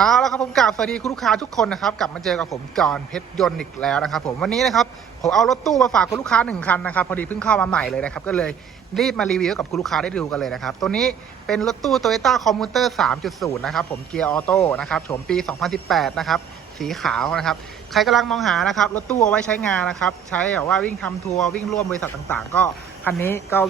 เอาละครับผมกราบสวัสดีคุณลูกค้าทุกคนนะครับกลับมาเจอกับผมก่อนเพชรยนต์อีกแล้วนะครับผมวันนี้นะครับผมเอารถตู้มาฝากคุณลูกค้าหนึ่งคันนะครับพอดีเพิ่งเข้ามาใหม่เลยนะครับก็เลยรีบมารีวิวกับคุณลูกค้าได้ดูกันเลยนะครับตัวนี้เป็นรถตู้ Toyota Commuter 3.0 นะครับผมเกียร์ออโต้นะครับโฉมปี 2018 นะครับสีขาวนะครับใครกำลังมองหานะครับรถตู้เอาไว้ใช้งานนะครับใช้แบบว่าวิ่งทำทัวร์วิ่งร่วมบริษัทต่างๆ ก็คันนี้ก็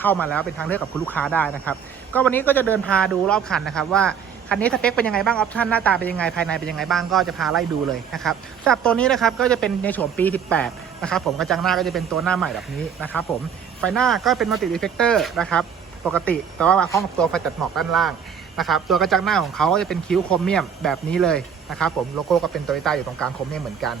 เข้ามาแล้วเป็นทางเลือกกับคุณลูกค้าได้นะครับก็วันนี้ก็จะเดินพาดูรอบคันนะครับว่า คันนี้สเปคเป็นยังไงบ้างออปชันหน้าตาเป็นยังไงภายในเป็นยังไงบ้างก็จะพาไล่ดูเลยนะครับสำหรับตัวนี้นะครับก็จะเป็นในโฉมปี 18 นะครับผมกระจังหน้าก็จะเป็นตัวหน้าใหม่แบบนี้นะครับผมไฟหน้าก็เป็นมัลติรีเฟกเตอร์นะครับปกติ แต่ว่ามาพร้อมกับตัวไฟตัดหมอกด้านล่างนะครับตัวกระจังหน้าของเขาก็จะเป็นคิ้วโครเมียมแบบนี้เลยนะครับผมโลโก้ก็เป็นโตโยต้าอยู่ตรงกลางโครเมียมเหมือนกัน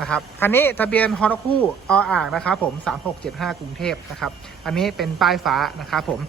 นะครับคันนี้ทะเบียนฮอนคู่ออ่างนะครับผม3675 กรุงเทพนะครับอันนี้เป็นป้ายฟ้านะครับผม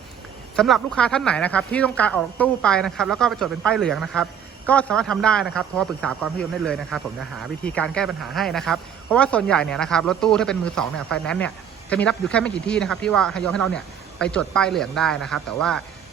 สำหรับลูกค้าท่านไหนนะครับที่ต้องการออกตู้ไปนะครับแล้วก็ไปจดเป็นป้ายเหลืองนะครับก็สามารถทำได้นะครับโทรปรึกษากรพยนได้เลยนะครับ ผมจะหาวิธีการแก้ปัญหาให้นะครับ เพราะว่าส่วนใหญ่เนี่ยนะครับรถตู้ถ้าเป็นมือสองเนี่ยไฟแนนซ์เนี่ยจะมีรับอยู่แค่ไม่กี่ที่นะครับที่ว่าให้ยอมให้เราเนี่ยไปจดป้ายเหลืองได้นะครับ แต่ว่า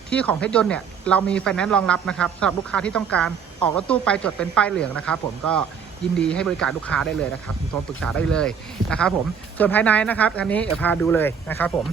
ที่ของเพชรยนต์เนี่ยเรามีไฟแนนซ์รองรับนะครับสำหรับลูกค้าที่ต้องการออกรถตู้ไปจดเป็นป้ายเหลืองนะครับ ผมก็ยินดีให้บริการลูกค้าได้เลยนะครับโทรปรึกษาได้เลยนะครับ ผมส่วนภายในนะครับ อันนี้เดี๋ยวพาดูเลยนะครับ ผม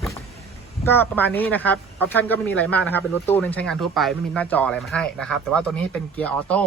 ก็ประมาณนี้นะครับออปชันก็ไม่มีอะไรมากนะครับเป็นรถตู้เน้นใช้งานทั่วไปไม่มีหน้าจออะไรมาให้นะครับแต่ว่าตัวนี้เป็นเกียร์ออโต้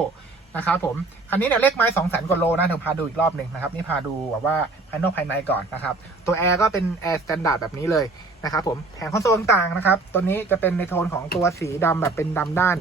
นะครับผมคันนี้เนี่ยเลขไม้2 0 0 0 0 0กว่าโลนะเดี๋ยวพาดูอีกรอบหนึ่งนะครับนี่พาดูแบบว่าภายนอกภายในก่อนนะครับตัวแอร์ก็เป็นแอร์สแตนดาร์ดแบบนี้เลยนะครับผมแผงคอนโซลต่างๆนะครับตัวนี้จะเป็นในโทนของตัวสีดำแบบเป็นดำด้าน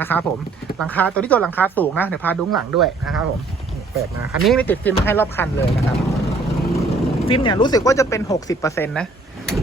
นะครับผมหลังคาตัวนี้ตัวหลังคาสูงนะเดี๋ยวพาดูงหลังด้วยนะครับผมเปิดมาคันนี้มีติดฟิล์มมาให้รอบคันเลยนะครับฟิล์มเนี่ยรู้สึกว่าจะเป็น 60%นะ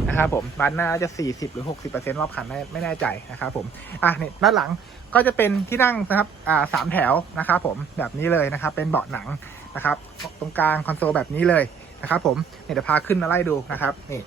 นะครับผมบานหน้าจะ 40 หรือ 60%รอบคันไม่แน่ใจนะครับผมอะนี่ด้านหลังก็จะเป็นที่นั่งนะครับอ่าสามแถวนะครับผมแบบนี้เลยนะครับ เป็นเบาะหนังนะครับ ตรงกลางคอนโซลแบบนี้เลยนะครับผมเนี่ยเดี๋ยวพาขึ้นมาไล่ดูนะครับนี่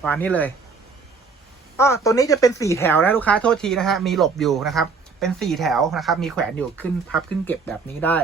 ประมาณนี้เลยอ๋อตัวนี้จะเป็นสี่แถวนะลูกค้าโทษทีนะฮะมีหลบอยู่นะครับ เป็นสี่แถวนะครับ มีแขวนอยู่ขึ้นพับขึ้นเก็บแบบนี้ได้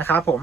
นะครับผม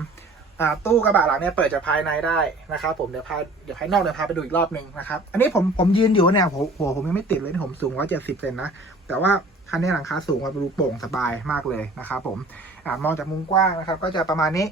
ตู้กระบะหลังเนี่ยเปิดจากภายในได้นะครับ ผมเดี๋ยวพาเดี๋ยวภายนอกเดี๋ยวพาไปดูอีกรอบหนึ่งนะครับ อันนี้ผมผมยืนอยู่เนี่ยหัวหัวผมยังไม่ติดเลยผมสูงร้อยเจ็ดสิบเซนนะ แต่ว่าคันนี้หลังคาสูงกว่าดูโป่งสบายมากเลยนะครับผมอมองจากมุมกว้างนะครับ ก็จะประมาณนี้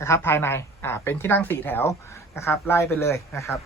นะครับ ภายในอ่าเป็นที่นั่งสี่แถวนะครับ ไล่ไปเลยนะครับ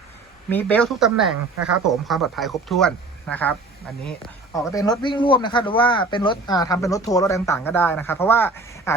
มีเบลทุกตำแหน่งนะครับ ผมความปลอดภัยครบถ้วนนะครับ อันนี้ออกมาเป็นรถวิ่งร่วมนะครับ หรือว่าเป็นรถอ่าทำเป็นรถทัวร์รถต่างๆก็ได้นะครับ เพราะว่า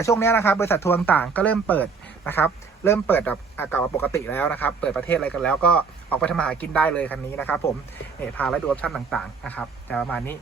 ช่วงนี้นะครับบริษัททัวร์ต่างก็เริ่มเปิด นะครับเริ่มเปิดแบบอากลับมาปกติแล้วนะครับ เปิดประเทศอะไรกันแล้วก็ออกไปทำมาหากินได้เลยคันนี้นะครับผมเนี่ยพาและดูออปชั่นต่างๆนะครับแต่ประมาณนี้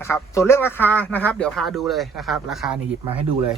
นะครับส่วนเรื่องราคานะครับ เดี๋ยวพาดูเลยนะครับ ราคานี่หยิบมาให้ดูเลย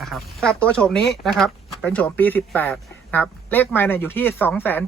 นะครับสำหรับตัวโฉมนี้นะครับ เป็นโฉมปี 18 ครับเลขไมล์เนี่ยอยู่ที่2 8 7 0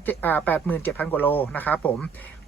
0 0กว่าโลนะครับผม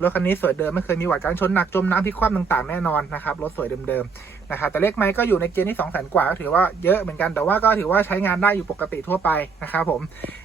รถคันนี้สวยเดิมไม่เคยมีหวัดการชนหนักจมน้ำที่คว่ำต่างๆแน่นอนนะครับรถสวยเดิมๆนะครับแต่เลขไมล์ก็อยู่ในเกณฑ์ที่2 0 0 0 0 0กว่าก็ถือว่าเยอะเหมือนกันแต่ว่าก็ถือว่าใช้งานได้อยู่ปกติทั่วไปนะครับผม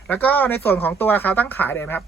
แล้วก็ในส่วนของตัวราคาตั้งขายเนี่ยนะครับ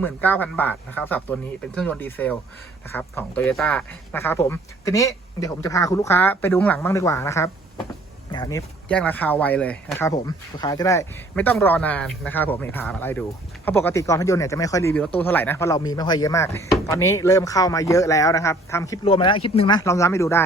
769,000บาทนะครับสำหรับตัวนี้เป็นเครื่องยนต์ดีเซลนะครับของ Toyota นะครับผมทีนี้เดี๋ยวผมจะพาคุณลูกค้าไปดูข้างหลังบ้างดีกว่านะครับ อย่างนี้แจ้งราคาไวเลยนะครับผมลูกค้าจะได้ไม่ต้องรอนานนะครับผมนี่พามาไล่ดูเพราะปกติกรพยนต์เนี่ยจะไม่ค่อยรีวิวรถตู้เท่าไหร่นะเพราะเรามีไม่ค่อยเยอะมาก ตอนนี้เริ่มเข้ามาเยอะแล้วนะครับทำคลิปรวมมาแล้วคลิปหนึงนะลองย้อนไปดูได้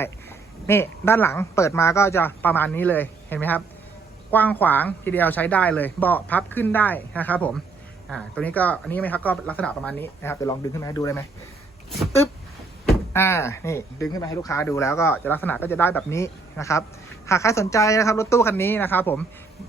นี่ด้านหลังเปิดมาก็จะประมาณนี้เลยเห็นไหมครับ กว้างขวางทีเดียวใช้ได้เลยเบาะพับขึ้นได้นะครับผมอ่าตัวนี้ก็อันนี้ไหมครับก็ลักษณะประมาณนี้นะครับเดี๋ยวลองดึงขึ้นมาให้ดูได้ไหมอึ๊บ อ่า นี่ดึงขึ้นมาให้ลูกค้าดูแล้วก็จะลักษณะก็จะได้แบบนี้นะครับ หากใครสนใจนะครับรถตู้คันนี้นะครับผม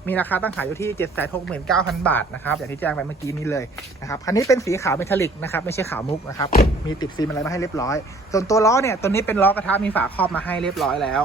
มีราคาตั้งขายอยู่ที่ 7 6 9 0 0 0 บาทนะครับอย่างที่แจ้งไปเมื่อกี้นี้เลยนะครับคันนี้เป็นสีขาวเมทัลลิกนะครับไม่ใช่ขาวมุกนะครับมีติดฟิล์มอะไรมาให้เรียบร้อย ส่วนตัวล้อเนี่ยตัวนี้เป็นล้อกระทะมีฝาครอบมาให้เรียบร้อยแล้ว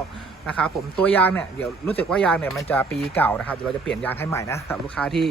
นะครับผมตัวยางเนี่ยเดี๋ยวรู้สึกว่ายางเนี่ยมันจะปีเก่านะครับเดี๋ยวเราจะเปลี่ยนยางให้ใหม่นะสำหรับลูกค้าที่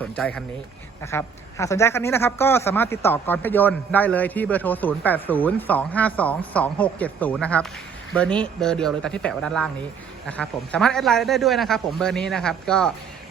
สนใจคันนี้นะครับ หากสนใจคันนี้นะครับ ก็สามารถติดต่อกรพยนต์ได้เลยที่เบอร์โทร 0 8 0 2 5 2 2 6 7 0 นะครับ เบอร์นี้เบอร์เดียวเลยตามที่แปะไว้ด้านล่างนี้นะครับผมสามารถแอดไลน์ได้ด้วยนะครับ ผมเบอร์นี้นะครับก็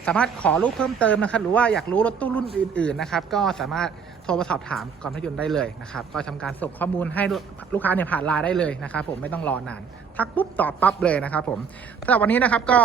สามารถขอรูปเพิ่มเติมนะครับหรือว่าอยากรู้รถตู้รุ่นอื่นๆนะครับก็สามารถโทรมาสอบถามกรพยนต์ได้เลยนะครับก็ทำการส่งข้อมูลให้ลูกค้าเนี่ยผ่านไลน์ได้เลยนะครับผมไม่ต้องรอนานทักปุ๊บตอบปั๊บเลยนะครับผมสำหรับวันนี้นะครับก็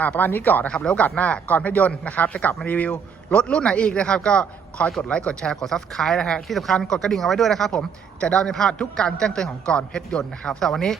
อ่าประมาณนี้ก่อนนะครับ แล้วโอกาสหน้าก่อนพยนต์นะครับจะกลับมารีวิวรถรุ่นไหนอีกนะครับ ก็คอยกดไลค์กดแชร์กด subscribe นะฮะที่สำคัญกดกระดิ่งเอาไว้ด้วยนะครับผมจะได้ไม่พลาดทุกการแจ้งเตือนของก่อนเพชรยนต์นะครับสำหรับวันนี้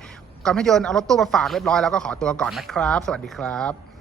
ก่อนเพชรยนต์เอารถตู้มาฝากเรียบร้อยแล้วก็ขอตัวก่อนนะครับ สวัสดีครับ